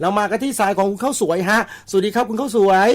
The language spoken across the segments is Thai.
เรามากันที่สายของคุณข้าวสวยฮะ สวัสดีครับคุณข้าวสวย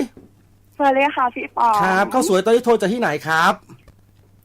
สวัสดีค่ะ พี่ปอครับข้าวสวยตอนนี้โทรจากที่ไหนครับ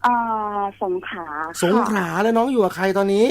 อ่าสงขลาสงขลาแล้วน้องอยู่กับใครตอนนี้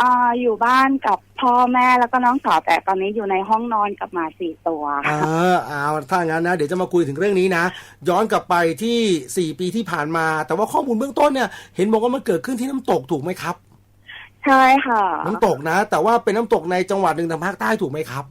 อ่าอยู่บ้านกับพ่อแม่แล้วก็น้องสาวแต่ตอนนี้อยู่ในห้องนอนกับหมาสี่ตัวเออเอาถ้างั้นนะ เดี๋ยวจะมาคุยถึงเรื่องนี้นะ ย้อนกลับไปที่4ปีที่ผ่านมา แต่ว่าข้อมูลเบื้องต้นเนี่ย เห็นบอกว่ามันเกิดขึ้นที่น้ำตกถูกไหมครับ ใช่ค่ะ น้ำตกนะ แต่ว่าเป็นน้ำตกในจังหวัดหนึ่งทางภาคใต้ถูกไหมครับ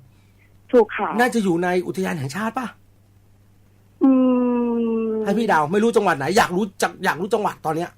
ถูกค่ะ น่าจะอยู่ในอุทยานแห่งชาติป่ะ อืมให้พี่เดาวไม่รู้จังหวัดไหน อยากรู้จักอยากรู้จังหวัดตอนเนี้ย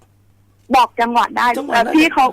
บอกจังหวัดได้จังหวัดแต่ได้พี่เขา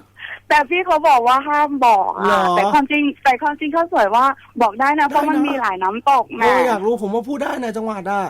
แต่พี่เขาบอกว่าห้ามบอกเหรอะอแต่ความจริงแต่ความจริงเขาสวยว่าบอกได้นะ เพราะมันได้นะ มีหลายน้ำตกเอแม่ออยากรู้ผมว่าพูดได้นะจังหวัดอะ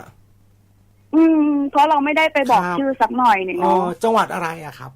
อืม เพราะเราไม่ได้ไปบอกครับ ชื่อสักหน่อยหนึ่งอ๋อเนาะจังหวัดอะไรอะครับ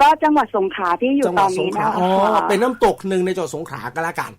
ก็จังหวัดสงขลาที่อยู่จังหตวัอดนสงนี้ขลานะอ๋อคะเป็นน้ำตกหนึ่งในจังหวัดสงขลาก็แล้วกัน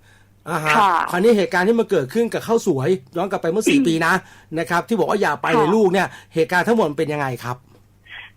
อ่าฮะค่ะคราวนี้เหตุการณ์ที่มาเกิดขึ้นกับข้าวสวย ย้อนกลับไปเมื่อสี่ ปีนะนะครับที่บอกว่าอย่าไปค่ะ เลยลูกเนี่ย เหตุการณ์ทั้งหมดมันเป็นยังไงครับ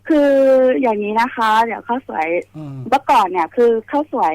คืออย่างนี้นะคะ เดี๋ยวข้าวสวยอืม เมื่อก่อนเนี่ย คือข้าวสวย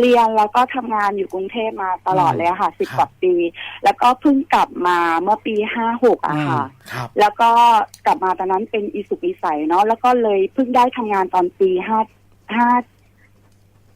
เรียนแล้วก็ทำงานอยู่กรุงเทพมาตลอดเลยอะค่ะสิบครับ กว่าปี แล้วก็เพิ่งกลับมาเมื่อปีห้าหกอะค่ะครับ แล้วก็กลับมาตอนนั้นเป็นอีสุกอีใสเนาะแล้วก็เลยเพิ่งได้ทำงานตอนปีห้า ห้า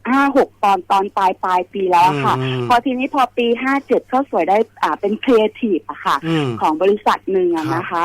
ห้าหกตอนตอนปลายปลายปีแล้วอะค่ะ อืมพอทีนี้พอปีห้าเจ็ดข้าวสวยได้อ่าเป็นครีเอทีฟอะค่ะ อืม ของบริษัทหนึ่งอะครับนะคะ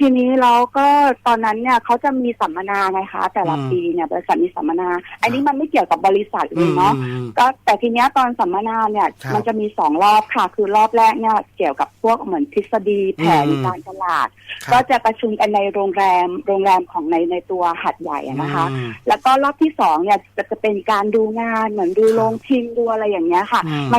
ทีนี้เราก็ตอนนั้นเนี่ยเขาจะมีสัมมนาไงคะ แต่ละอืมปีเนี่ยบริษัทมีสัมมนา อันนี้มันไม่เกี่ยวกับบริษัทเลยเนาะอืมก็แต่ทีเนี้ยตอนสัมมนาเนี่ย ครับมันจะมีสองรอบค่ะ คือรอบแรกเนี่ยเกี่ยวกับพวกเหมือนทฤษฎีแผนอืม การตลาด ครับก็จะประชุมกันในโรงแรมโรงแรมของในในตัวหัดใหญ่อะนะคะ อืม แล้วก็รอบที่สองเนี่ยจะจะเป็นการดูงานเหมือนดูครับโรงพิมพ์ดูอะไรอย่างเงี้ยค่ะ อืม มั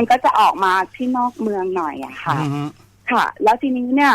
นก็จะออกมาที่นอกเมืองหน่อยอะค่ะ อืม ค่ะ แล้วทีนี้เนี่ย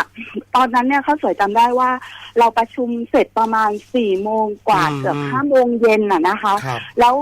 ตอนนั้นเนี่ยเขาวสวยจำได้ว่า เราประชุมเสร็จประมาณสี่โมงกว่าอืมเกือบห้าโมงเย็นน่ะนะคะ ครับ แล้ว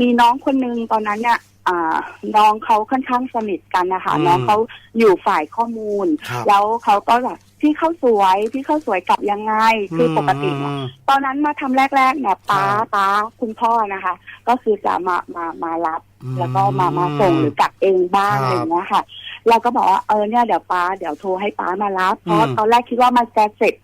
มีน้องคนนึงตอนนั้นเนี่ยอ่าน้องเขาค่อนข้างสนิทกันนะคะอืม น้องเขาอยู่ฝ่ายข้อมูล ครับ แล้วเขาก็แบบพี่เข้าสวยพี่เข้าสวยกลับยังไงคือปกติเนี่ยมตอนนั้นมาทำแรกๆเนี่ยป้าครับ ป้าคุณพ่อนะคะ ก็คือจะมามามารับอืมแล้วก็มามาส่งหรือกลับเองบ้างครับ อะไรอย่างเงี้ยค่ะ เราก็บอกว่าเออเนี่ยเดี๋ยวป้าเดี๋ยวโทรให้ป้ามารับเพราะอืมตอนแรกคิดว่ามันจะเสร็จ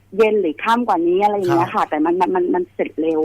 เย็นหรือค่ำกว่านี้อะไรอย่างเงี้ยค่ะ แต่มันมันมันมันเสร็จเร็ว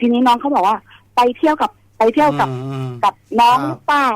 ทีนี้น้องเขาบอกว่าไปเที่ยวกับ ไปเที่ยวกับอืม กับน้องครับหรือเปล่า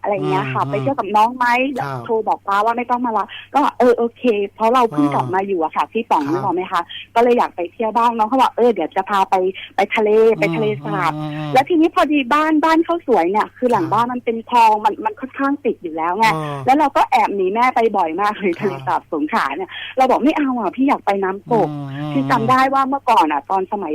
อะไรเงี้ยค่ะ อืมไปเที่ยวกับน้องไหมครับโทรบอกป้าว่าไม่ต้องมารับก็เออโอเค เพราะเราเพิ่งอ่ากลับมาอยู่อะค่ะพี่ป๋องครับ นึกออกไหมคะก็เลยอยากไปเที่ยวบ้างน้องเขาบอกเออเดี๋ยวจะพาไปไปทะเลไปทะเลสาบ อืมอืมแล้วทีนี้พอดีบ้านบ้านเขาสวยเนี่ยคือหลังครับ บ้านมันเป็นคลองมันมันค่อนข้างติดอยู่แล้วไงอ่าแล้วเราก็แอบหนีแม่ไปบ่อยมากเลยครับ ทะเลสาบสงขลาเนี่ยเราบอกไม่เอาอะพี่อยากไปน้ำตกอืม พี่จำได้ว่าเมื่อก่อนอะ ตอนสมัย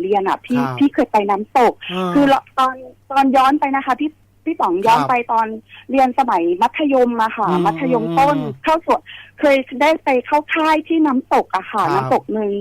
เรียนอะ พี่ครับ พี่เคยไปน้ำตกาคือเราตอนตอนย้อนไปนะคะ พี่พี่ป๋องย้อนครับไปตอนเรียนสมัยมัธยมอะค่ะ อืมมัธยมต้นเข้าสวนเคยได้ไปเข้าค่ายที่น้ำตกอะค่ะ ครับ น้ำตกหนึ่ง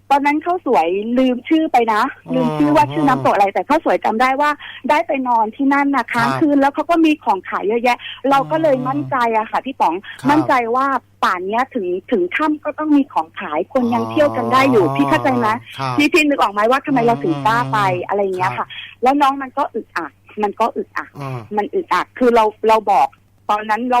ตอนนั้นเข้าสวยลืมชื่อไปนะ ลืมชื่อว่าชื่อน้ำตกอะไร แต่เข้าสวยจำได้ว่าได้ไปนอนที่นั่นนะค้างครับคืนแล้วเขาก็มีของขายเยอะแยะ เราก็เลยมั่นใจอะค่ะพี่ป๋องครับมั่นใจว่าป่านเนี้ยถึงถึงค่ำก็ต้องมีของขายคนยังเที่ยวกันได้อยู่พี่เข้าใจไหมครับพี่พี่นึกออกไหมว่าทำไมเราถึงกล้าไปอะไรอย่างเงี้ยครัค่ะบแล้วน้องมันก็อึดอัดมันก็อึดอัดอ่ามันอึดอัดคือเราเราบอก ตอนนั้นเรา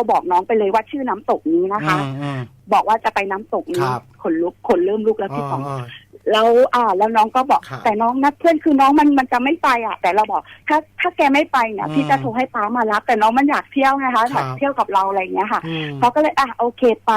บอกน้องไปเลยว่าชื่อน้ำตกนี้นะคะอืมอืมบอกว่าจะไปน้ำตกนี้ครับ ขนลุกขนเริ่มลุกแล้วพี่ป๋อง อ่า แล้วอ่า แล้วน้องก็บอก ครับแต่น้องนัดเพื่อนคือน้องมันมันจะไม่ไปอะ แต่เราบอก ถ้าถ้าแกไม่ไปเนี่ยอืมพี่จะโทรให้ป้ามารับ แต่น้องมันอยากเที่ยวไงคะครัอบยากเที่ยวกับเราอะไรอย่างเงี้ยค่ะอืม เขาก็เลยอะโอเคไป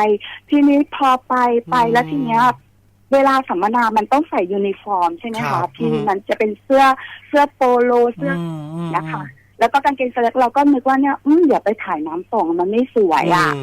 ทีนี้พอไปไปอืมแล้วทีเนี้ย เวลาสัมมนามันต้องใส่ยูนิฟอร์มใช่ไหมครัคะบพี่อืม มันจะเป็นเสื้อเสื้อโปโลเสื้อมอืมนะคะ แล้วก็กางเกงสแลกเราก็นึกว่าเนี่ยอืมเดี๋ยวไปถ่ายน้ำตกมันไม่สวยอะม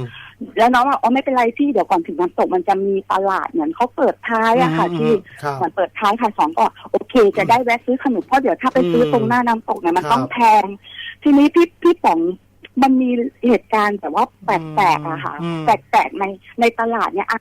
แล้วน้องบอกอ๋อไม่เป็นไรพี่เดี๋ยวก่อนถึงน้ำตกมันจะมีตลาดเหมือนเขาเปิดท้ายอะค่ะอืมที่ครับ เหมือนเปิดท้ายค่ะสองก็โอเค จะได้แวะซื้อขนมเพราะเดี๋ยวถ้าไปซื้อตรงหน้าน้ำตกเนี่ยมันครับต้องแพง ทีนี้พี่พี่ป๋องมันมีเหตุการณ์แต่ว่าแปลกๆอะค่ะ อืม แปลกๆในในตลาดเนี่ยอะ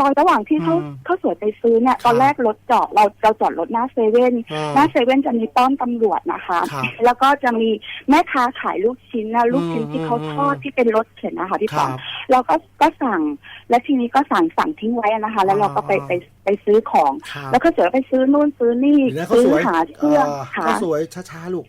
ตอนระหว่างที่เขาอืมเขาสวยไปซื้อเนี่ยครับตอนแรกรถจอดเราเราจอดรถหน้าเซเว่นอ่าหน้าเซเว่นจะมีป้อมตำรวจนะคะ ครับแล้วก็จะมีแม่ค้าขายลูกชิ้นนะลูกชิ้นอืมที่เขาทอดที่เป็นรถเข็นนะคะพี่คป๋รัอง บ เราก็ก็สั่ง และทีนี้ก็สั่งสั่งทิ้งไว้นะคะ แล้วเราก็ไปอ่า ไปไปซื้อของ ครับแล้วก็เสือไปซื้อนู่นซื้อนี่เดี๋ยวนะเขาซื้สอวยหาเสื้อเอ่อค่ะเขาสวยช้าๆลูก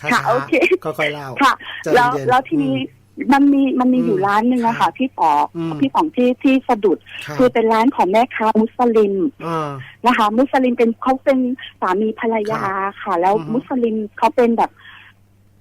ช้าค่ะๆโอเคค่อยๆเล่าค่ะ ใจแล้วเย็นๆแล้วทีนี้อื มันมีมันมีอืมอยู่ร้านหนึ่งอะค่ะพี่ป๋ออมพี่ป๋องที่ที่สะดุด ครับคือเป็นร้านของแม่ค้ามุสลิมอ่า นะคะ มุสลิมเป็นเขาเป็นสามีภรรยาค่ะ แล้วอือฮึมุสลิมเขาเป็นแบบ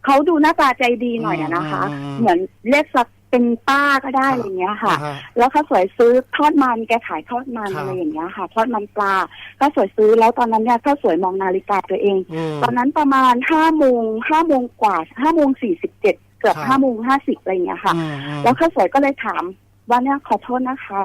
เขาดูหน้าตาใจดีหน่อยอะนะคะ อืมเหมือนเรียกสักเป็นป้าก็ได้อะไรอย่างเงี้ยค่ะ อ่าฮ แล้วเขาสวยซื้อทอดมันแกขายทอดมันครับ อะไรอย่างเงี้ยค่ะ ทอดมันปลาก็สวยซื้อแล้วตอนนั้นเนี่ยก็สวยมองนาฬิกาตัวเอง อืม ตอนนั้นประมาณห้าโมงห้าโมงกว่าห้าโมงสี่สิบเจ็ดเกือบครับ ห้าโมงห้าสิบอะไรอย่างเงี้ยค่ะ อืมอืมแล้วข้าวสวยก็เลยถามว่าเนี่ยขอโทษนะคะ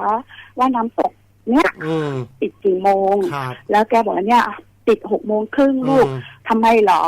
ว่าน้ำตกเนี่ยอืมปิดกี่โมง ครับแล้วแกบอกว่าเนี่ยปิดหกโมงครึ่งลูก อืม ทำไมเหรอ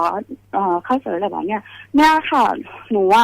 เออข้าวสวยเลยบอกเนี่ยเนี่ยค่ะ หนูว่า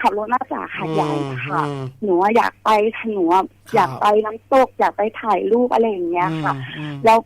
ขับรถมาจากหาดใหญ่ค่ะ อืม หนูว่าอยากไปหนูว่าอยากไปน้ำตก อยากไปถ่ายรูปอะไรอย่างเงี้ยค่ะ อืมแล้ว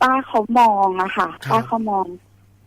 ป้าเขามองอะค่ะ ครับ ป้าเขามอง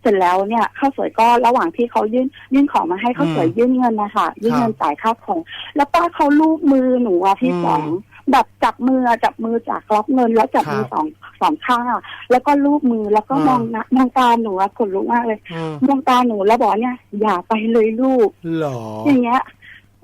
เสร็จแล้วเนี่ยข้าวสวยก็ระหว่างที่เขายื่นยื่นของมาให้ข้าวสวยอืมยื่นเงินนะคะยื่นครับเงินจ่ายค่าของ แล้วป้าเขาลูบมือหนูอะพี่อืมสองแบบจับมือจับมือจากรับเงินแล้วจับมือครับสองสองข้างอะแล้วก็ลูบมือแล้วก็อืมมองหน้ามองตาหนูอะขนลุกมากเลยอืมมองตาหนูแล้วบอกเนี่ยอย่าไปเลยลูกหรออย่างเงี้ย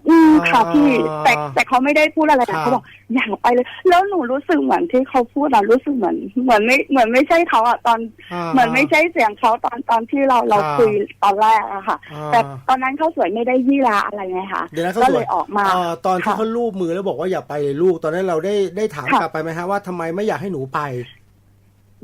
อืมค่ะอ่าพี่แต่แต่เขาไม่ได้พูดอะไรครันะบเขาบอกอย่าไปเลย แล้วหนูรู้สึกเหมือนที่เขาพูดอะรู้สึกเหมือน เหมือนไม่เหมือนไม่ใช่เขาอะตอนาเหมือนไม่ใช่เสียงเขาตอนตอนที่เราเราครับคุยตอนแรกอะค่ะอ่าแต่ตอนนั้นเขาสวยไม่ได้ยี่ราอะไรไงคะเดี๋ยวนะเขาก็สเลวยยออกมาเอ่อตอนที่ค่ะเขาลูบมือแล้วบอกว่าอย่าไปเลยลูกตอนนั้นเราได้ได้ถามค่ะกลับไปไหมฮะว่าทำไมไม่อยากให้หนูไป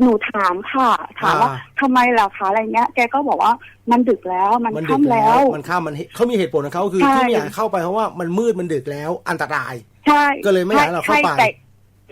หนูถามค่ะ ถามว่าอ่า ทำไมล่ะคะอะไรเงี้ย แกก็บอกว่ามันดึกแล้วมันมันดึค่ำกแล้แล้ว ว มันข้ามมันเขามีเหตุผลของเขาคือใช่ ที่ไม่อยากเข้าไปเพราะว่ามันมืดมันดึกแล้วอันตราย ใช่ก็เลยไม่อยากให้เราเข้าไปใช่แต่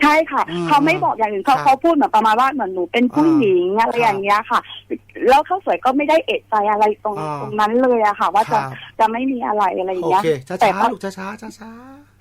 ใช่ค่ะ อืมเขาไม่บอกอย่างอื่นเขาครับเขาพูดเหมือนประมาณว่าเหมือนหนูเป็นผู้อ่าหญิงอะไรครับอย่างเงี้ยค่ะ แล้วเขาสวยก็ไม่ได้เอะใจอะไรตรงอ่า ตรงนั้นเลยอะค่ะ ว่าครัจะบจะไม่มีอะไรอะไรอย่างโอเงี้ย เคช้าแต่ช้าว่า ลูกช้าช้าช้าช้า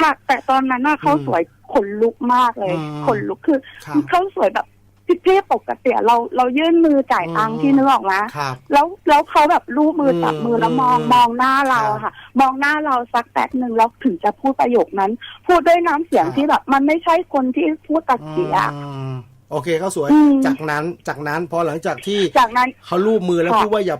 ค่ะแต่ตอนนั้นน่ะเขาสวยขนลุกมากเลยอืมขนลุกคือครับ เขาสวยแบบ พี่พี่ปกติเราเรายื่นมือจ่ายตังค์อืมที่นึกออกไหมครับแล้วแล้วเขาแบบลูบมือจับมือแล้วมองอืมมองหน้าเราอะค่ะ มองหน้าเราสักแป๊บหนึ่งแล้วถึงจะพูดประโยคนั้น พูดด้วยน้ำเสียงครับที่แบบ มันไม่ใช่คนที่พูดตัดเสียอืมโอเคเขาสวยอืมจากนั้นจากนั้นพอหลังจากที่จากนั้นเขาลูบมือแล้วค่ะพูดว่าอย่า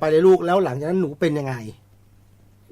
ไปเลยลูกแล้วหลังจากนั้นหนูเป็นยังไง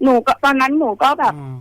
หนูก็ตอนนั้นหนูก็แบบอืม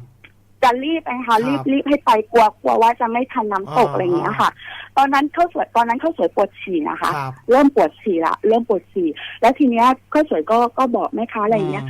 จะรีบไปค่ะครับรีบรีบให้ไปกลัวกลัวว่าจะไม่ทันน้ำตกอ่าอะไรอย่างเงี้ยค่ะ ตอนนั้นเข้าสวยตอนนั้นเข้าสวยปวดฉี่นะคะ ครับเริ่มปวดฉี่ละเริ่มปวดฉี่แล้วทีเนี้ยข้าวสวยก็ก็บอกแม่ค้าอะไรอย่างเงี้ย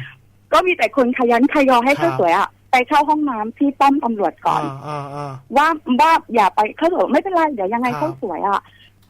ก็มีแต่คนขยันขยอให้ครับข้าวสวยอะไปเข้าห้องน้ำที่ป้อมตำรวจก่อนอ่าอ่า ว่าว่าอย่าไปข้าวสวยบอกไม่เป็นไรเดี๋ยวยังไงครับข้าวสวยอะ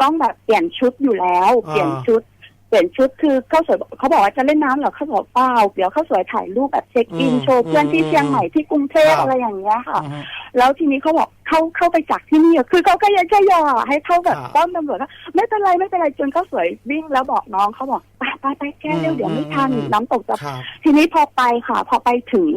ต้องแบบเปลี่ยนชุดอยู่แล้ว อ่า เปลี่ยนชุด เปลี่ยนชุดคือข้าวสวยบอกเขาบอกว่าจะเล่นน้ำเหรอข้าวสวยบอกเปล่าเดี๋ยวข้าวสวยถ่ายรูปแบบเช็คอินอืมโชว์เพื่อนที่อืมเชียงใหม่ที่กรุงเทพครับอะไรอย่างเงี้ยค่ะอืมแล้วทีนี้เขาบอกเข้าเข้าไปจากที่นี่อะคือเขาก็ยังแค่ยออะให้เข้าแบบครับป้อมตำรวจว่าไม่เป็นไรไม่เป็นไรจนเขาสวยวิ่งแล้วบอกน้องเขาบอกไปไปไปแก้เร็วอืมเดี๋ยวไม่ทันอืมน้ำตกจะครับทีนี้พอไปค่ะ พอไปถึง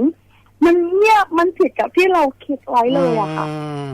มันเงียบมันผิดกับที่เราคิดไว้เลยอะค่ะอืม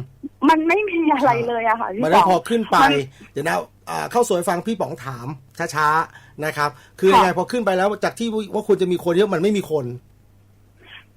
มันไม่มีอะไรเลยอะค่ะพี่มันสได้องพอขึ้นไปมันเดี๋ยวนะอ่าเข้าสวยฟังพี่ป๋องถามช้าๆนะครับ คือค่ะยังไงพอขึ้นไปแล้วจากที่ว่าควรจะมีคนเยอะมันไม่มีคน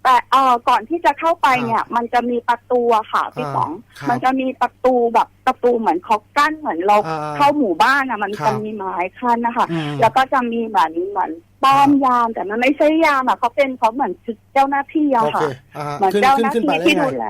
แต่เออก่อนที่จะเข้าไปครับเนี่ย มันจะมีประตูอะค่ะพี่อ่าป๋อง ครับมันจะมีประตูแบบประตูเหมือนเขากั้นเหมือนเราอ่าเข้าหมู่บ้านอะมันครัจะบมีไม้ขั้นนะคะอืมแล้วก็จะมีเหมือนเหมือนป้อมยามแต่มันไม่ใช่ยามอะเขาเป็นเขาเหมือนเจ้าหน้าที่อะโอเคค่ะ อ่าเหมือนขึ้นเจ้าขึ้หนน้าขึ้นไปที่ได้ที่ไงดูแล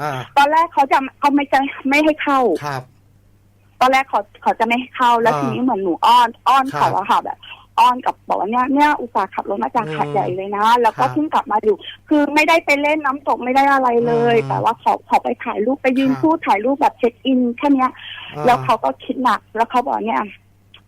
อ่าตอนแรกเขาจะเขาไม่จะไม่ให้เข้า ครับ ตอนแรกเขาเขาจะไม่ให้เข้าแล้วอ่าทีนี้เหมือนหนูอ้อนอ้อนครับเขาอะค่ะแบบ อ้อนกับบอกว่าเนี่ยเนี่ยอุตส่าห์ขับรถมาจากอืมหาดใหญ่เลยนะ แล้วก็ครับเพิ่งกลับมาอยู่ คือไม่ได้ไปเล่นน้ำตกไม่ได้อะไรเลยอืมแต่ว่าขอขอไปถ่ายรูปไปยืนครับพูดถ่ายรูปแบบเช็คอินแค่เนี้ยอ่แล้วเขาก็คิดหนักแล้วเขาบอกเนี่ย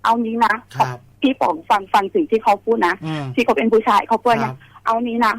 เอานี้นะครับพี่ป๋องฟังฟังสิ่งที่เขาพูดนะอืมที่เขาเป็นผู้ชายเขาพูดคเนี่รัยบเอานี้นะ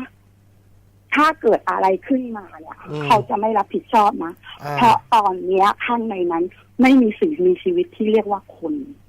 ถ้าเกิดอะไรขึ้นมาเนี่ยอืมเขาจะไม่รับผิดชอบนะอ่าเพราะตอนเนี้ยข้างในนั้น ไม่มีสิ่งมีชีวิตที่เรียกว่าคนอืม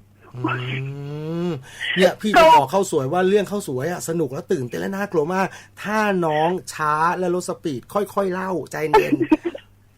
เนี่ยพี่จะบอกเข้าสวยว่าเรื่องเข้าสวยอะสนุกและตื่นเต้นและน่ากลัวมาก ถ้าน้องช้าและลดสปีดค่อยๆเล่าใจเย็น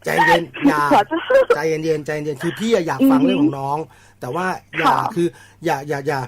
ใจเย็นอย่าขอโทษใจเย็นๆใจเย็นคือพี่อะอยากฟังอือฮึเรื่องของน้อง แต่ว่าอย่าค่ะคือ อย่าอย่าอย่า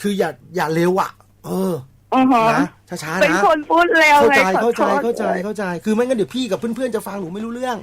คืออย่าอย่าเร็วอะเอออือฮะนะช้าๆเป็นนะคนพูดเร็วเข้าเลยใจขอเข้าใจโทษเข้าใจเข้าใจ คือไม่งั้นเดี๋ยวพี่กับเพื่อนๆจะฟังหนูไม่รู้เรื่อง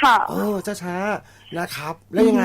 ค่ะ เออช้าๆนะครับ แล้วยังไง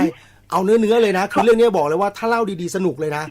เอาเนื้อเนื้อๆเลยนะ คือเรื่องนี้บอกเลยว่าถ้าเล่าดีๆสนุกเลยนะ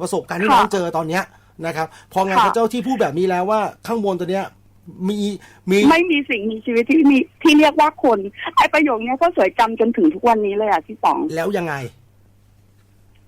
ประสบการณ์ที่ค่ะน้องเจอตอนเนี้ยนะครับ พองานค่ะพระเจ้าที่พูดแบบนี้แล้วว่าข้างบนตัวเนี้ยมีมีไม่มีสิ่งมีชีวิตที่มีที่เรียกว่าคนไอประโยคเนี้ยก็สวยจำจนถึงทุกวันนี้เลยอะพี่ป๋องแล้วยังไง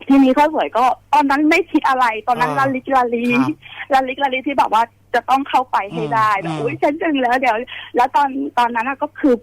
ทีนี้ข้าวสวยก็ ตอนนั้นไม่คิดอะไร ตอนนั้นอ่าลาลิกลาลีครับลาลิกลาลีที่แบบว่าจะต้องเข้าไปให้ได้แบบอืมอุ้ยฉันจึงแล้วเดี๋ยว แล้วตอนตอนนั้นอะก็คือ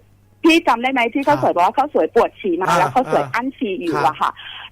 พี่จำได้ไหมที่ข้าวสวยบอกว่าข้าวสวยปวดฉี่มาอ่าแล้วข้าวสวยอ่าอั้นฉี่อยู่ครับอะค่ะ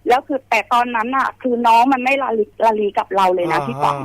แล้วคือแต่ตอนนั้นอะคือน้องมันไม่ลาลิกลาลีกับเราเลยนะอ่าพี่ป๋อง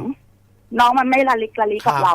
น้องมันไม่ลาลิกลาลีกับครับเรา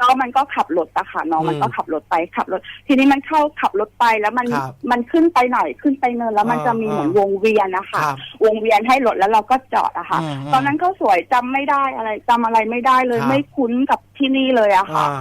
น้องมันก็ขับรถอะค่ะ น้องมันอืมก็ขับรถไปขับรถ ทีนี้มันเข้าขับรถไปแล้วมันครับมันขึ้นไปหน่อยขึ้นไปเนินแล้วมันอ่าจะมีเหมือนอ่าวงเวียนนะคะครับวงเวียนให้รถแล้วเราก็จอดอะค่ะอืมตอนนั้นก็สวยจำไม่ได้อะไรจำอะไรไม่ได้เลยครับไม่คุ้นกับที่นี่เลยอะค่ะอ่า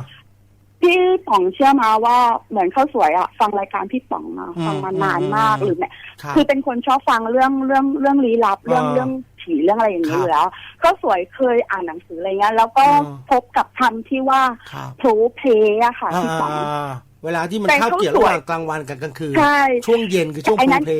พี่ป๋องเชื่อมาว่าเหมือนข้าวสวยอะฟังรายการพี่ป๋องมาอืมฟังมานานมากอืมหรือเนี่ยครับคือเป็นคนชอบฟังเรื่องเรื่องเรื่องลี้ลับเรื่องอ่าเรื่องผีเรื่องอะไรอย่างนี้ครับอยู่แล้วก็สวยเคยอ่านหนังสืออะไรเงี้ยแล้วก็อืมพบกับคำที่ว่าครับโพลเพอะค่ะอ่าพี่ป๋องอ่าเวลาที่มันแต่คาบเขาเกี่ยวสระวยหว่างกลางวันกับกลางคืนใช่ช่วงเย็นคือช่วงไอ้โพนั้นเพล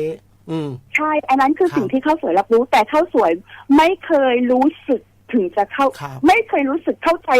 อืมใช่ อันนั้นคือครับสิ่งที่ข้าวสวยรับรู้ แต่ข้าวสวยไม่เคยรู้สึก ถึงจะเข้า ครับ ไม่เคยรู้สึกเข้าใจ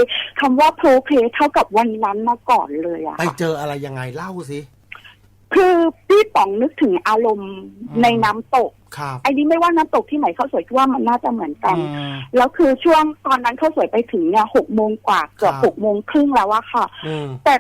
คำว่าโพลเพลเท่ากับวันนั้นมาก่อนเลยอะไปค่ะ เจออะไรยังไงเล่าสิ คือพี่ป๋องนึกถึงอารมณ์อืม ในน้ำตกครับไอ้นี่ไม่ว่าน้ำตกที่ไหนข้าวสวยคิดว่ามันน่าจะเหมือนกัน อืม แล้วคือช่วงตอนนั้นข้าวสวยไปถึงเนี่ยหกโมงกว่าเกือบครับ หกโมงครึ่งแล้วอะค่ะ อืม แต่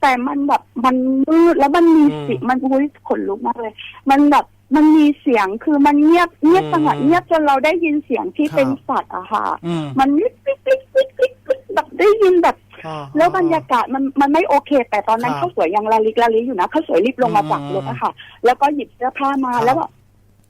แต่มันแบบมันมืดแล้วมันมีอืมเสิมันอุ้ยขนลุกมากเลย มันแบบ มันมีเสียงคือมันเงียบเงียบอืมสงัดเงียบจนเราได้ยินเสียงที่ครับ เป็นสัตว์อะค่ะ อืมมันนิดนิดนิดนิดนิดนิดแบบได้ยินแบบ อ่า แล้วบรรยากาศมันมันไม่โอเค แต่ตอนนั้นครับข้าวสวยยังละลิกละลิอยู่นะข้าวสวยรีบลงมาจากรถอะค่ะ แล้วก็หยิบเสื้อผ้ามาครับแล้วแบบ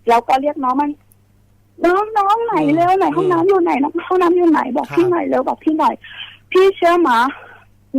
แล้วก็เรียกน้องมันน้องน้องไหนอืมเร็วไหนห้องน้ำอยู่ไหนน้องห้องน้ำอยู่ไหนบอกครับ พี่หน่อยเร็วบอกพี่หน่อย พี่เชื่อมา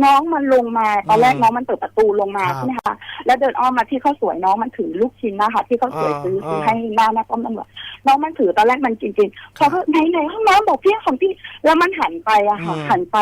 น้องมันลงมาตอนแรกอืมน้องมันเปิดประตูลงมาครับ ใช่ไหมคะแล้วเดินอ้อมมาที่ข้าวสวยน้องมันถือลูกชิ้นนะคะที่ข้าวสวยอ่าซื้อซื้ออ่าให้หน้าหน้าป้อมตำรวจน้องมันถือตอนแรกมันจริงๆพอเขาไหนไหนห้องน้ำบอกพี่ของพี่แล้วมันหันไปอะค่ะอืม หันไป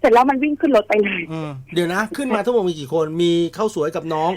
เสร็จแล้วมันวิ่งขึ้นรถไปเลยอืมเดี๋ยวนะ ขึ้นมาทั้งหมดมีกี่คนมีข้าวสวยกับน้อง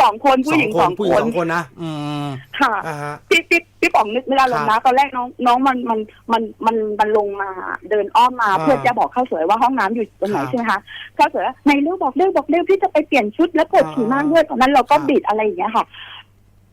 สองคนผู้หญิงคสนองผู้หญิคงนสองคนนะ อืมค่ะ อ่าฮะ พี่พี่ พี่ป๋องนึกไม่ได้ลงครันะบตอนแรกน้องน้องมันมันมันมันมันลงมาเดินอ้อมมาอ่าเพื่อจะบอกข้าวสวยว่าห้องน้ำอยู่ตรงไหนครับใช่ไหมคะข้าวสวยว่าไหนเร็วบอกเร็วบอกเร็วพี่จะไปเปลี่ยนชุดแล้วปวดฉี่มากด้วยตอนนั้นเราก็ครับบิดอะไรอย่างเงี้ยค่ะ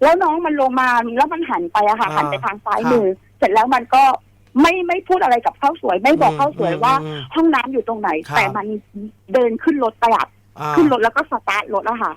แล้วน้องมันลงมาแล้วมันหันไปอะค่ะอ่าหันไปทางซ้ายครับมือเสร็จแล้วมันก็ไม่ไม่พูดอะไรกับข้าวสวย ไม่บอกอืมข้าวสวยว่าอืมห้องน้ำอยู่ตรงไหนครับแต่มันเดินขึ้นรถไปอะอ่าขึ้นรถแล้วก็สตาร์ทรถอะค่ะ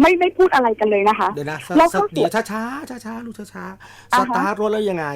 ไม่ไม่พูดอะไรกันเลยนะคะ เดี๋ยวนะสแล้วสข้าวสวยเดี๋ยวช้าช้าช้าช้าๆลูกช้าช้าๆสอ่าฮะ ตาร์ทรถแล้วยังไง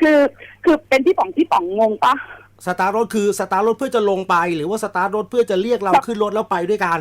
คือคือเป็นพี่ป๋องพี่ป๋องงงปะสตาร์ทรถคือสตาร์ทรถเพื่อจะลงไป หรือว่าสตาร์ทรถเพื่อจะเรียกเราครับขึ้นรถแล้วไปด้วยกัน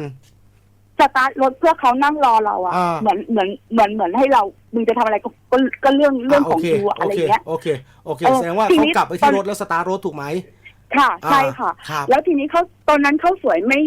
สตาร์ทรถเพื่อเขานั่งรอเราอะอ่า เหมือนเหมือนเหมือนเหมือนให้เรามึงจะทำอะไรก็ก็ก็เรื่องเรื่องของโคกูอะอะไรโคเงี้ย โอเคโอเคเออแสดงว่าทีเขานี้กลับไปตอที่นรถแล้วสตาร์ทรถถูกไหม ค่ะอ่าใช่ค่ะครับ แล้วทีนี้เขาตอนนั้นเขาสวยไม่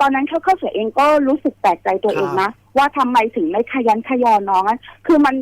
ตอนนั้นเขาเขาสวยเองก็รู้สึกแปลกใจตัวเองนะว่าทำไมถึงไม่ขยันขยอน้องอะคือมัน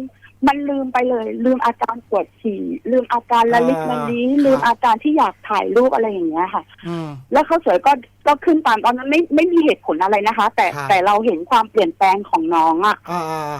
มันลืมไปเลย ลืมอาการปวดฉี่ลืมอาการละลิกละลี้อ่าลืมครับอาการที่อยากถ่ายรูปอะไรอย่างเงี้ยค่ะอืมแล้วเขาสวยก็ก็ขึ้นตามตอนนั้นไม่ไม่มีเหตุผลอะไรนะคะ แต่ครับแต่เราเห็นความเปลี่ยนแปลงของน้องอะอ่าอ่า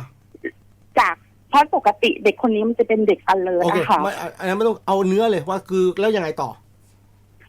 จากเพราะปกติเด็กคนนี้มันจะเป็นเด็กอเลิร์โอเคนะคะไม่อันนั้นไม่ต้องเอาเนื้อเลยว่าคือแล้วยังไงต่อ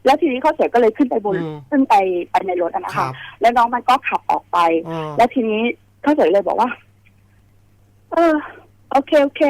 แล้วทีนี้เขาสวยก็เลยขึ้นไปบนอืมขึ้นไปไปในรถอะนะครัคะ บ แล้วน้องมันก็ขับออกไปอ่าแล้วทีนี้เขาสวยเลยบอกว่า เออ โอเคโอเค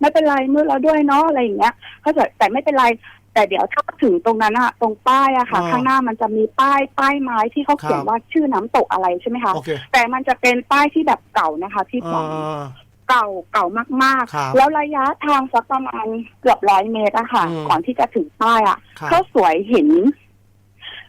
ไม่เป็นไรมือเราด้วยเนาะอะไรอย่างเงี้ยเขาสวยแต่ไม่เป็นไร แต่เดี๋ยวถ้าถึงตรงนั้นอะตรงป้ายอะค่ะ อ่าข้างหน้ามันจะมีป้ายป้ายไม้ที่เขาเขียนครับ ว่าชื่อน้ำตกอะไรใช่ไหมคะ โอเคแต่มันจะเป็นป้ายที่แบบเก่านะคะ ที่บอ่อกา เก่าเก่ามากครับๆ แล้วระยะทางสักประมาณเกือบร้อยเมตรอะค่ะ อืม ก่อนที่จะถึงป้ายอะครับเขาสวยเห็น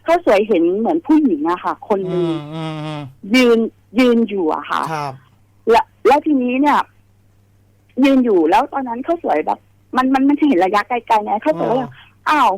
เขาสวยเห็นเหมือนผู้หญิงอะค่ะ คนหอืนึงมอืมอืมยืนยืนอยู่อะค่ะ ครับ แล้วแล้วทีนี้เนี่ย ยืนอยู่แล้วตอนนั้นเขาสวยแบบ มันมันมันจะเห็นระยะไกลๆนะเขาสวยว่าอ้าว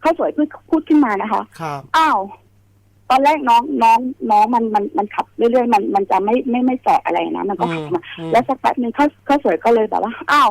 เขาสวยพูดพูดขึ้นมานะคะ ครับ อ้าว ตอนแรกน้องน้องน้องมันมันมันขับเรื่อยๆมันมันจะไม่ไม่ไม่แสะอะไรนะมันก็ขับมาอืมแล้วสักแป๊บหนึ่งเขาเขาสวยก็เลยแบบว่าอ้าว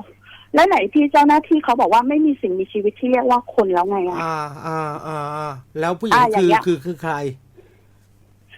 แล้วไหนที่เจ้าหน้าที่เขาบอกว่าไม่มีสิ่งมีชีวิตที่เรียกว่าคนแล้วไงอะอ่าอ่าอ่าอ่าแล้วผู้หญิงอ่าอย่าคืงอเงี้ยคือคือใคร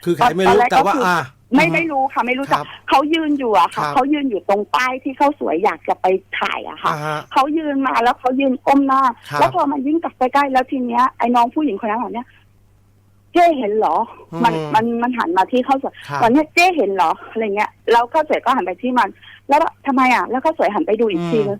คือใครตอนไม่ตอนรู้แรกแต่ก็ว่าคืออ่อ่าไม่อือฮะไม่รู้ค่ะไม่รู้จักครับเขายืนอยู่อะค่ะครับเขายืนอยู่ตรงป้ายที่เขาสวยอยากจะไปถ่ายอะค่ะอ่าฮะเขายืนมาแล้วเขายืนก้มหน้าครับแล้วพอมันยิ่งกลับไปใกล้แล้วทีเนี้ยไอ้น้องผู้หญิงคนนั้นบอกเนี้ย เจ๊เห็นเหรอ มันอืมมันมันหันมาที่ข้าวสวยครับตอนเนี้ยเจ๊เห็นเหรออะไรเงี้ยแล้วข้าวสวยก็หันไปที่มัน แล้วแบบทำไมอะ แล้วข้าวสวยหันไปดูอีกทีนึง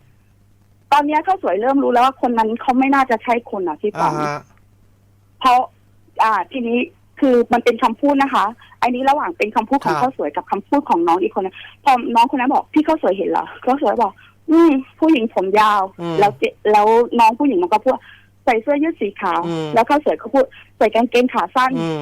ตอนเนี้ยข้าวสวยเริ่มรู้แล้วว่าคนนั้นเขาไม่น่าจะใช่คนอะพี่ปอ่าองฮะเพราะ อ่า ทีนี้คือมันเป็นคำพูดนะคะ อันนี้ระหว่างเป็นคำพูดของข้าวสวยกับคำพูดของน้องอีกคนนึงพอน้องคนนั้นบอกพี่ข้าวสวยเห็นเหรอข้าวสวยบอก อืมผู้หญิงผมยาวอืมแล้วเจแล้วน้องผู้หญิงมันก็พูด ใส่เสื้อยืดสีขาว อืม แล้วข้าวสวยก็พูดใส่กางเกงขาสั้น อืม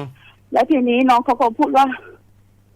แล้วทีนี้น้องเขาก็พูดว่า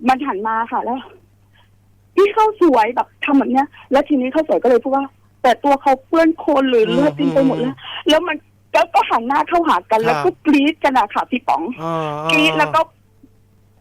มันหันมาค่ะแล้วพี่เข้าสวยแบบทำแบบเนี้ย แล้วทีนี้เข้าสวยก็เลยพูดว่า แต่ตัวเขาเปื้อนโคลนหรือเลือดเต็มไปหมดแล้ว แล้วมันก็ก็หันหน้าเข้าหากันแล้วก็กรี๊ดกันอะค่ะพี่ป๋องอ่ากรี๊ดแล้วก็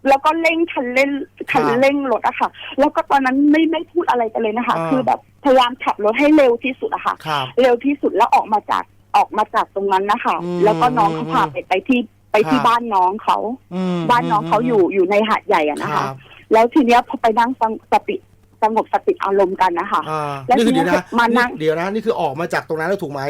แล้วก็เร่งคันเร่งคันเร่งรถอะค่ะ แล้วก็ตอนนั้นไม่ไม่พูดอะไรกันเลยนะคะคือแบบพยายามขับรถให้เร็วที่สุดอะค่ะ ครับ เร็วที่สุดแล้วออกมาจาก ออกมาจากตรงนั้นนะคะอืม แล้วก็น้องเขาพาไปไปที่ไปที่ครับบ้านน้องเขา อืมบ้านน้องเขาอยู่อยู่ในหาดใหญ่อะคนะรัคะบแล้วทีเนี้ยพอไปนั่งสงสติสงบสติอารมณ์กันนะคะ อ่าแล้วนี่คือทีนี้เดี๋ยวนะมานั่งนี่เดี๋ยวนะนี่คือออกมาจากตรงนั้นแล้วถูกไหม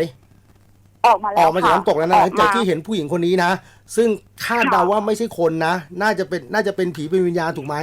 ออกมาอแล้วอกมาจากค่ะน้ำตกแล้วนะหอลัองจากมาที่เห็นผู้หญิงคนนี้นะ ซึ่งคาดค่ะเดาว่าไม่ใช่คนนะ น่าจะเป็นน่าจะเป็นผีเป็นวิญญาณถูกไหม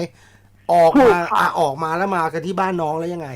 ออกถูมากค่ะ อะออกมาแล้วมากันที่บ้านน้องแล้วยังไง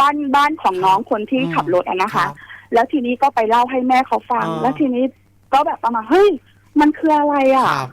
บ้านบ้านของครับน้องคนที่อืมขับรถอะนะคะรับ แล้วทีนี้ก็ไปเล่าให้แม่เขาฟังอ่าแล้วทีนี้ก็แบบประมาณเฮ้ย มันคืออะไรอะ ครับ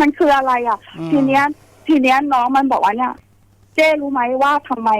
มันคืออะไรอะ อืม ทีเนี้ย ทีเนี้ยน้องมันบอกว่าเนี่ย เจ้รู้ไหมว่าทำไม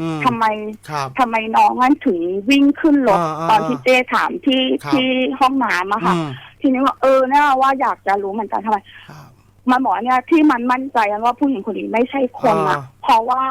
อืมทำไมครับ ทำไมน้องนั้นถึงวิ่งขึ้นรถอ่าอ่าตอนที่เจ้ถามที่ครับ ที่ห้องน้ำอะค่ะ อืมทีนี้ว่าเออเนี่ยว่าอยากจะรู้เหมือนกันทำไม ครับ มันบอกว่าเนี่ยที่มันมั่นใจว่าผู้หญิงคนนี้ไม่ใช่คนอะอ่า เพราะว่า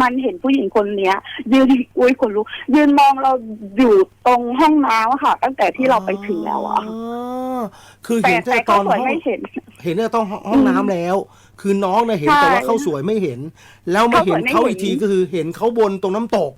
มันเห็นผู้หญิงคนเนี้ย ยืนอุ้ยคนรู้ ยืนมองเราอยู่ตรงห้องน้ำอะค่ะ ตั้งแต่ที่เราไปถึงแล้วอะอ๋อคือแต่เห็นแต่แต่ตก็อนสวยห้องไม่เห็น เห็นแต่ต้องห้องน้ำแล้ว คือน้องเนี่ยเห็นใช่แต่ว่าเขาสวยไม่เห็น แล้วมาเห็นเขาสวยไม่เขาอีกทีเห็นก็คือเห็นเขาบนตรงน้ำตก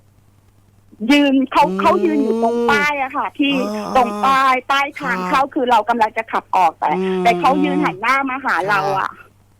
ยืนเขาอืมเขายืนอยู่ตรงป้ายอะค่ะ ที่อ่าตรงป้ายป้ายทางครับเข้าคือเรากำลังจะขับออกแต่อืม แต่เขายืนหันหน้ามาหาเราอะ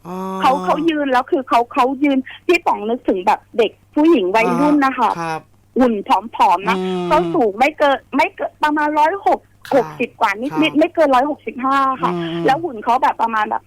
อ๋อ เขาเขายืนแล้วคือเขาเขายืนพี่ป๋องนึกถึงแบบเด็กผู้หญิงวัยรุ่นนะคะครับหุ่นผอมๆนะอืม เขาสูงไม่เกินไม่เกินประมาณร้อยหกครัหบกสิบกว่านิดครับนิดไม่เกินร้อยหกสิบห้าค่ะ อืม แล้วหุ่นเขาแบบประมาณแบบ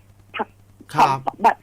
คผรัอบมแบบ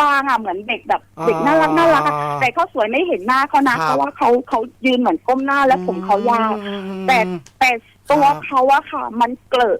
บางๆอะเหมือนเด็กแบบอ่าเด็กน่ารักน่ารักอะแต่เขาสวยไม่เห็นหน้าเขานะครับ เพราะว่าเขาเขายืนเหมือนก้มหน้าแล้วผมเขายาวอืมแต่ แต่ตัวครับเขาอะค่ะ มันเกลอะ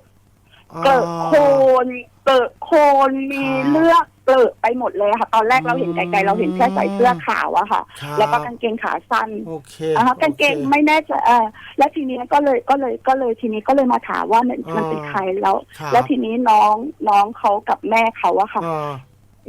เกลอะโคลน เกลอะโคลนมีครับเลือดเกลอะไปหมดเลยค่ะ ตอนแรกเราเห็นไกลๆเราเห็นแค่ใส่เสื้อขาวอะค่ะ ครับแล้วก็กางเกงขาสั้นโอเคอ่ากางเกงโอคไม่แน่ใจเออแล้วทีนี้ก็เลยก็เลยก็เลยทีนี้ก็เลยมาถามว่ามันอ่ามัมันเป็นใครแล้ว ครับแล้วทีนี้น้องน้องเขากับแม่เขาอะค่ะ อ่า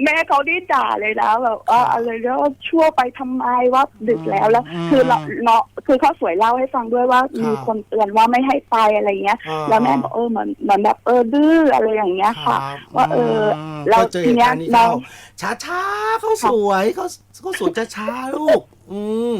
แม่เขาได้ด่าเลยนะแบบว่าครับอะไรแล้วชั่วไปทำไมว่าดึกแล้วแล้ว อืมคือเราเนาะคือเขาสวยเล่าให้ฟังด้วยว่าครับมีคนเตือนว่าไม่ให้ไปอะไรเงี้ย อ่า แล้วแม่บอกเออเหมือนเหมือนแบบเออดื้ออะไรอย่างเงี้ยค่ะ รับว่าเออมเราก็เจอเหตุการณ์นี้ทีเนี้ยน้เข้าองช้าช้าๆเขาสวยเขาเขาสวยช้าช้าๆลูก อืม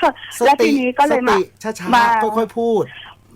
ค่ะแล้วทีนี้ก็เลยมาช้าช้ามาๆค่อยๆพูด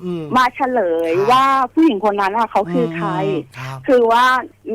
อืม มาเฉลยครับ ว่าผู้หญิงคนนั้นอะเขาคือใคร ครับ คือว่า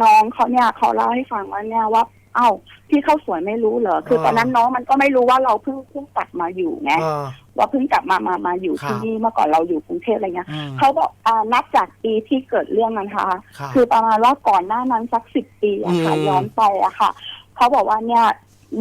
น้องเขาเนี่ยเขาเล่าให้ฟังว่าเนี่ยว่า เอ้าพี่เขาสวยไม่รู้เหรอคืออ่าตอนนั้นน้องมันก็ไม่รู้ว่าเราเพิ่งเพิ่งกลับมาอยู่ไงอ่าว่าเพิ่งกลับมามามาอยู่ครับ ที่นี่เมื่อก่อนเราอยู่กรุงเทพอะไรเงี้ยอืมเขาบอกอ่านับจากปีที่เกิดเรื่องนั้นค่ะครับ คือประมาณว่าก่อนหน้านั้นสักสิบปีอะค่ะอืม ย้อนไปอะค่ะเขาบอกว่าเนี่ย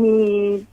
มี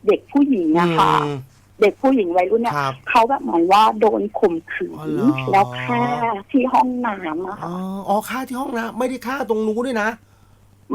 เด็กผู้หญิงอะค่ะ อืม เด็กผู้หญิงวัยรุ่นเนี่ยครับเขาแบบเหมือนว่าโดนข่มขือ๋อนเหรอ แล้วฆ่าที่ห้องน้ำอะอ๋ค่ะออ๋อฆ่าที่ห้องน้ำไม่ได้ฆ่าตรงนู้นด้วยนะ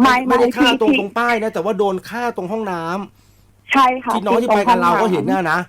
ไม่ไม่ไม่ได้ฆ่าที่ตรงที่ตรงป้ายนะ แต่ว่าโดนฆ่าตรงห้องน้ำใช่ค่ะที่น้องที่ตรไปกับเราห้องำก็เห็นน่ะนะ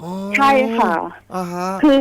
อ๋อใช่ค่ะ อ่าฮะ คือ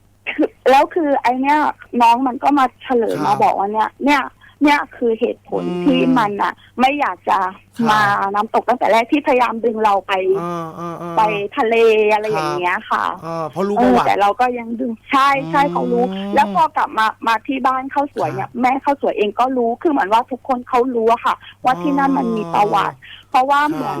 คือแล้วคือไอเนี้ยน้องมันก็มาเฉลยครับ มาบอกว่าเนี่ย เนี่ย เนี่ยคือเหตุผลอืม ที่มันอะ ไม่อยากจะครับมาน้ำตกตั้งแต่แรกที่พยายามดึงเราไปอ่าอ่าอ่า ไปทะเลอะไรครับ อย่างเงี้ยค่ะ อ่าเพราะรู้เอประอวัติ แต่เราก็ยังดึงใช่ใช่อืมเขารู้ แล้วพอกลับมามาที่บ้านเข้าวสวยเนี่ยแม่เข้าวสวยเองก็รู้คือเหมือนว่าทุกคนเขารู้อะค่ะ ว่าที่นั่นมันมีประวัติ เพราะว่าครับเหมือน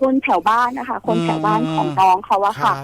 คนแถวบ้านนะคะ คนแถวบ้านของน้องเขาอะครัค่ะบ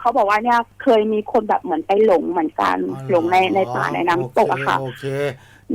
เขาบอกว่าเนี่ยเคยมีคนแบบเหมือนไปหลงเหมือนกันอ๋อหลงในในป่าในน้ำตกอะค่ะ โอเคโอเค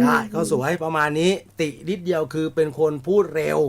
ได้อืมก็สวยประมาณนี้ ตินิดเดียวคือเป็นคนพูดเร็ว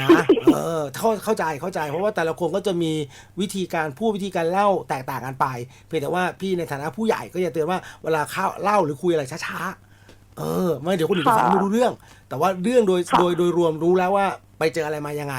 นะเออเข้าเข้าใจเข้าใจ เพราะว่าแต่ละคนก็จะมีวิธีการพูดวิธีการเล่าแตกต่างกันไป เพียงแต่ว่าพี่ในฐานะผู้ใหญ่ก็จะเตือนว่าเวลาเข้าเล่าหรือคุยอะไรช้าๆเออ ไม่เดี๋ยวคนอื่นจะฟังค่ะไม่รู้เรื่อง แต่ว่าเรื่องโดยค่ะโดยโดยรวมรู้แล้วว่าไปเจออะไรมายังไง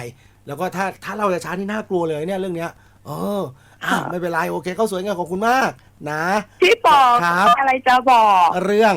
แล้วก็ถ้าถ้าเราจะช้านี่น่ากลัวเลยเนี่ยเรื่องเนี้ยเอออะไม่เป็นไรโอเคเข้าสวยงานขอบคุณมาก นะพี่ปอครับอะไรจะบอก เรื่อง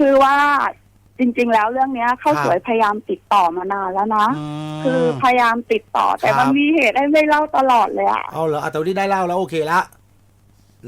คือว่าจริง ๆ แล้วเรื่องเนี้ยเข้าครับสวยพยายามติดต่อมานานแล้วนะอืมคือพยายามติดต่อ แต่ครับ มันมีเหตุให้ไม่เล่าตลอดเลยอะเอาเหรออะแต่วันนี้ได้เล่าแล้วโอเคละ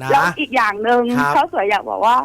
นะ แล้วอีกอย่างหนึ่งครับเขาสวยอยากบอกว่า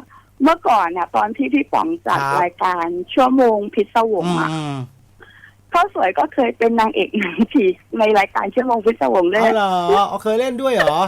เมื่อก่อนเนี่ยตอนที่พี่ป๋องจัดครับรายการชั่วโมงพิศวงอืมอะอืมเขาสวยก็เคยเป็นนางเอกหนังผีในรายการชั่วโมงพิศวงด้วยเอาเหรอเอาเคยเล่นด้วยเหรอ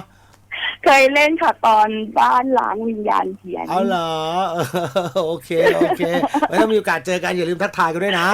เคยเล่นค่ะตอนบ้านล้างวิญญาณเหียนเอาเหรอเออโอเคโอเคไว้ถ้ามีโอกาสเจอกันอย่าลืมทักทายกันด้วยนะ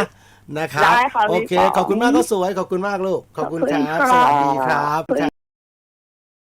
นะครับได้ค่ะโอเค พี่ป๋องขอบคุณมากก็สวยขอบคุณมากลูกขอบคุณครับขอบคุณค่ะสวัสดีครับ